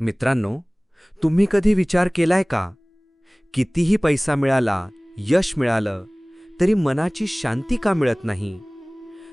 मित्रांनो तुम्ही कधी विचार केलाय का? कितीही पैसा मिळाला यश मिळालं तरी मनाची शांती का मिळत नाही?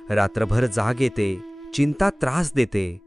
रात्रभर जाग येते चिंता त्रास देते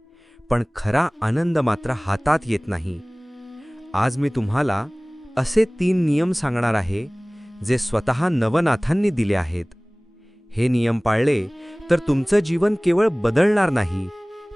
पण खरा आनंद मात्र हातात येत नाही. आज मी तुम्हाला असे तीन नियम सांगणार आहे जे स्वतः नवनाथांनी दिले आहेत. हे नियम पाळले तर तुमचं जीवन केवळ बदलणार नाही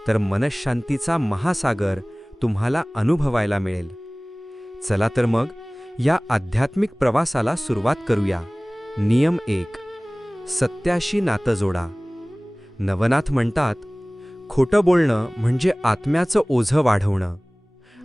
तर मनशांतीचा महासागर तुम्हाला अनुभवायला मिळेल. चला तर मग या आध्यात्मिक प्रवासाला सुरुवात करूया. नियम एक. सत्याशी नातं जोडा. नवनाथ म्हणतात खोटं बोलणं म्हणजे आत्म्याचं ओझं वाढवणं.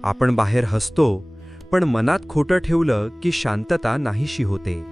आपण बाहेर हसतो पण मनात खोटं ठेवलं की शांतता नाहीशी होते.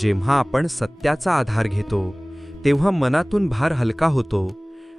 जेव्हा आपण सत्याचा आधार घेतो तेव्हा मनातून भार हलका होतो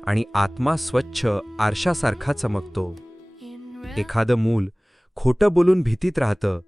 आणि आत्मा स्वच्छ आरशासारखा चमकतो. एखादं मूल खोटं बोलून भीतीत राहतं.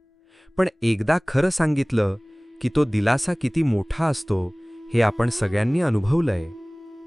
पण एकदा खरं सांगितलं की तो दिलासा किती मोठा असतो हे आपण सगळ्यांनी अनुभवलंय.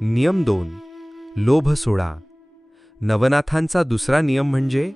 नियम दोन. लोभ सोडा. नवनाथांचा दुसरा नियम म्हणजे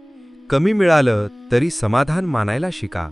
कमी मिळालं तरी समाधान मानायला शिका.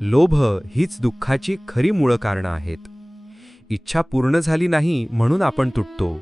लोभ हीच दुःखाची खरी मूळ कारणं आहेत. इच्छा पूर्ण झाली नाही म्हणून आपण तुटतो.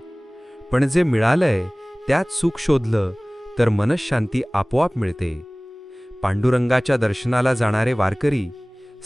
पण जे मिळालंय त्यात सुख शोधलं तर मनशांती आपोआप मिळते. पांडुरंगाच्या दर्शनाला जाणारे वारकरी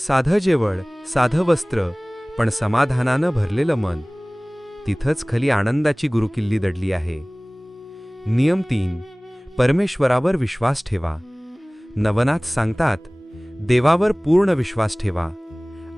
साधं जेवळ साधं वस्त्र पण समाधानानं भरलेलं मन. तिथंच खली आनंदाची गुरुकिल्ली दडली आहे. नियम तीन परमेश्वरावर विश्वास ठेवा. नवनाथ सांगतात देवावर पूर्ण विश्वास ठेवा.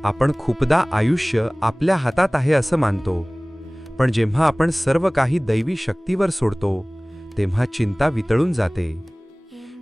आपण खूपदा आयुष्य आपल्या हातात आहे असं मानतो. पण जेव्हा आपण सर्व काही दैवी शक्तीवर सोडतो तेव्हा चिंता वितळून जाते.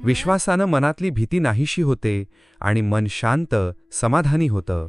विश्वासानं मनातली भीती नाहीशी होते आणि मन शांत समाधानी होतं.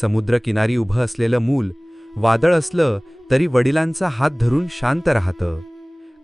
समुद्रकिनारी उभं असलेलं मूल वादळ असलं तरी वडिलांचा हात धरून शांत राहतं.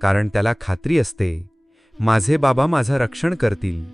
कारण त्याला खात्री असते माझे बाबा माझं रक्षण करतील.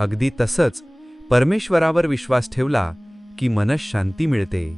अगदी तसंच परमेश्वरावर विश्वास ठेवला की मनस शांती मिळते.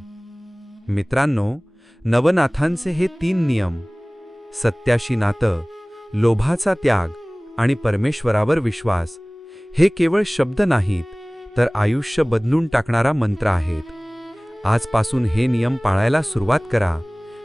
मित्रांनो नवनाथांचे हे तीन नियम. सत्याशी नातं लोभाचा त्याग आणि परमेश्वरावर विश्वास हे केवळ शब्द नाहीत तर आयुष्य बदलून टाकणारा मंत्र आहेत. आजपासून हे नियम पाळायला सुरुवात करा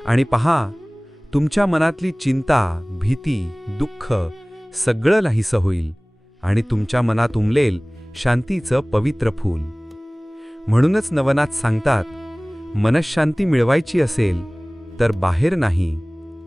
आणि पहा तुमच्या मनातली चिंता भीती दुःख सगळं नाहीसं होईल आणि तुमच्या मनात उमलेल शांतीचं पवित्र फूल. म्हणूनच नवनाथ सांगतात मनशांती मिळवायची असेल तर बाहेर नाही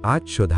आज शोधा.